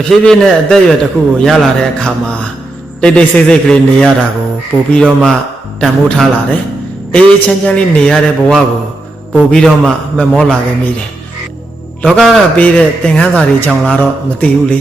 တဖြည်းဖြည်းနဲ့အသက်အရွယ်တစ်ခုကိုရလာတဲ့အခါမှာတိတ်တိတ်ဆိတ်ဆိတ်ကလေးနေရတာကိုပို့ပြီးတော့မှတန်ဖိုးထားလာတယ်အေးအေးချမ်းချမ်းလေးနေရတဲ့ဘဝကိုပို့ပြီးတော့မှမမောလာခဲ့မိတယ်လောကကပေးတဲ့သင်ခန်းစာတွေကြောင့်လားတော့မသိဘူးလေ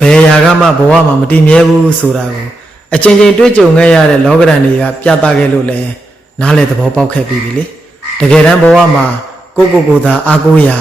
ဘယ်ရာကမှဘဝမှာမတည်မြဲဘူးဆိုတာကိုအချင်းချင်းတွေ့ကြုံခဲ့ရတဲ့လောကဓာတ်တွေကပြသခဲ့လို့လည်းနားလေသဘောပေါက်ခဲ့ပြီလေတကယ်တမ်းဘဝမှာကိုယ့်ကိုယ်ကိုယ်သာအားကိုးရာ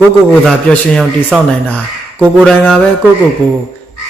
ကိုယ့်ကိုယ်ကိုယ်သာပျော်ရွှင်အောင်တည်ဆောက်နိုင်တာ ကိုယ်ကိုယ်တိုင်ကပဲကိုယ့်ကိုယ်ကိုယ်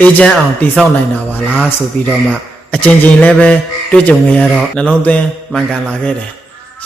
အေးချမ်းအောင်တည်ဆောက်နိုင်တာပါလားဆိုပြီးတော့မှအချင်းချင်းလည်းပဲတွေ့ကြုံခဲ့ရတော့နှလုံးသွင်းမှန်ကန်လာခဲ့တယ်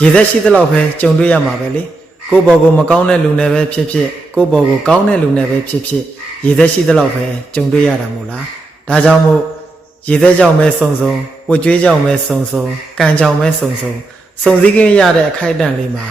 ရေသက်ရှိသလောက်ပဲကြုံတွေ့ရမှာပဲလေကိုယ့်ဘော်ကိုမကောင်းတဲ့လူနဲ့ပဲဖြစ်ဖြစ်ကိုယ့်ဘော်ကိုကောင်းတဲ့လူနဲ့ပဲဖြစ်ဖြစ်ရေသက်ရှိသလောက်ပဲကြုံတွေ့ရတာမို့လားဒါကြောင့်မို့ရေသက်ကြောင့်ပဲစုံစုံဝှကြွေးကြောင့်ပဲစုံစုံကံကြောင့်ပဲစုံစုံစုံစည်းကင်းရတဲ့အခိုက်အတန့်လေးမှာ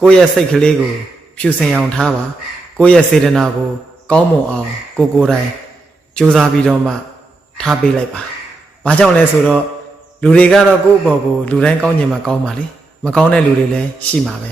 ကိုယ့်ရဲ့စိတ်ကလေးကိုဖြူစင်အောင်ထားပါကိုယ့်ရဲ့စေတနာကို ကောင်းမွန်အောင်ကိုကိုယ်တိုင်ကြိုးစားပြီးတော့မှထားပေးလိုက်ပါ။ဘာကြောင့်လဲဆိုတော့လူတွေကတော့ကိုယ့်အပေါ်ကိုလူတိုင်းကောင်းကျင်မှကောင်းပါလေမကောင်းတဲ့လူတွေလည်းရှိမှာပဲ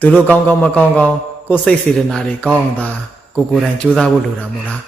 သူတို့ကောင်းကောင်းမကောင်းကောင်းကိုယ်စိတ်စေတနာတွေကောင်းအောင်သာကိုကိုယ်တိုင်ကြိုးစားဖို့လိုတာမို့လား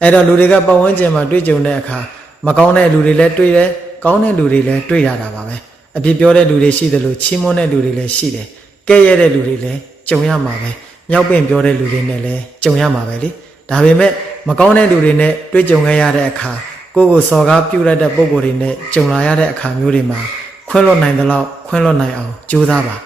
အဲ့တော့လူတွေကပတ်ဝန်းကျင်မှာတွေ့ကြုံတဲ့အခါမကောင်းတဲ့လူတွေလည်းတွေ့တယ်ကောင်းတဲ့လူတွေလည်းတွေ့ရတာပါပဲအပြစ်ပြောတဲ့လူတွေရှိတယ်လို့ချီးမွမ်းတဲ့လူတွေလည်းရှိတယ်ကဲ့ရဲ့တဲ့လူတွေလည်းကြုံရမှာပဲညောက်ပင့်ပြောတဲ့လူတွေနဲ့လည်းကြုံရမှာပဲလေ ဒါပေမဲ့မကောင်းတဲ့လူတွေနဲ့တွေ့ကြုံခဲ့ရတဲ့အခါကိုယ့်ကိုစော်ကားပြုလိုက်တဲ့ပုံကိုယ်တွေနဲ့ကြုံလာရတဲ့အခါမျိုးတွေမှာခွင့်လွတ်နိုင်သလောက်ခွင့်လွတ်နိုင်အောင်ကြိုးစားပါ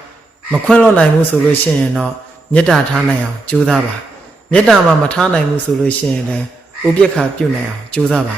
မခွင့်လွတ်နိုင်ဘူးဆိုလို့ရှိရင်တော့မေတ္တာထားနိုင်အောင်ကြိုးစားပါမေတ္တာမှမထားနိုင်ဘူးဆိုလို့ရှိရင်လည်းဥပိ္ပခာပြုတ်နိုင်အောင်ကြိုးစားပါ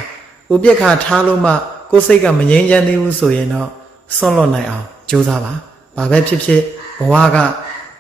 ဥပိ္ပခာထားလို့မှကိုယ်စိတ်ကမငြိမ်းချမ်းသေးဘူးဆိုရင်တော့ဆွန့်လွတ်နိုင်အောင်ကြိုးစားပါဘာပဲဖြစ်ဖြစ်ဘဝက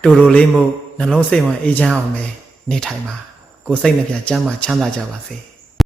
တူတူလေးမှုနှလုံးစိတ်ဝင်အေးချမ်းအောင်ပဲနေထိုင်ပါ ကိုယ်စိတ်နှပြချမ်းသာချမ်းသာကြပါစေ